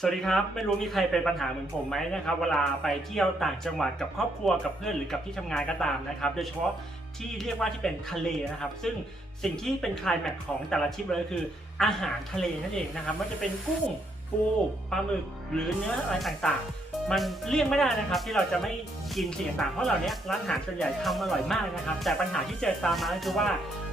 สวัสดีครับ ไม่รู้มีใครเป็นปัญหาเหมือนผมไหมนะครับ เวลาไปเที่ยวต่างจังหวัดกับครอบครัวกับเพื่อนหรือกับที่ทำงานก็ตามนะครับ โดยเฉพาะที่เรียกว่าที่เป็นทะเลนะครับ ซึ่งสิ่งที่เป็นคลายแม็กของแต่ละทริปเลยคืออาหารทะเลนั่นเองนะครับว่าจะเป็นกุ้งปูปลาหมึกหรือเนื้ออะไรต่างๆ มันเลี่ยงไม่ได้นะครับ ที่เราจะไม่กินสิ่งต่างๆเพราะเหล่านี้ร้านอาหารส่วนใหญ่ทำอร่อยมากนะครับ แต่ปัญหาที่เจอตามมาคือว่า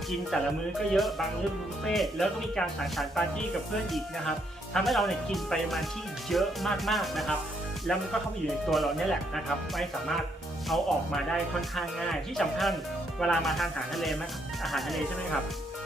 กินแต่ละมื้อก็เยอะบางมื้อบุฟเฟ่ต์แล้วก็มีการสังสรรค์ปาร์ตี้กับเพื่อนอีกนะครับ ทำให้เราเนี่ยกินปริมาณที่เยอะมากๆนะครับ แล้วมันก็เข้าไปอยู่ในตัวเราเนี่ยแหละนะครับ ไม่สามารถเอาออกมาได้ค่อนข้างง่าย ที่สำคัญเวลามาทานอาหารทะเลไหมอาหารทะเลใช่ไหมครับ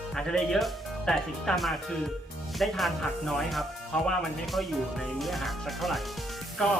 อาหารทะเลเยอะ แต่สิ่งที่ตามมาคือได้ทานผักน้อยครับ เพราะว่ามันไม่ค่อยอยู่ในมื้ออาหารสักเท่าไหร่ ก็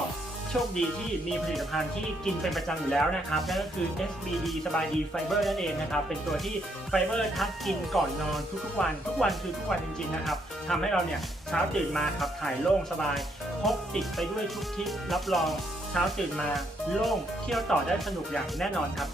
โชคดีที่มีผลิตภัณฑ์ที่กินเป็นประจำอยู่แล้วนะครับนั่นก็คือ SBD สบายดีไฟเบอร์นั่นเองนะครับ เป็นตัวที่ไฟเบอร์ทักกินก่อนนอนทุกๆวัน ทุกวันคือทุกวันจริงๆนะครับทำให้เราเนี่ยเช้าตื่นมาขับถ่ายโล่งสบายพกติดไปด้วยทุกทิศรับรองเช้าตื่นมาโล่งเที่ยวต่อได้สนุกอย่างแน่นอนครับ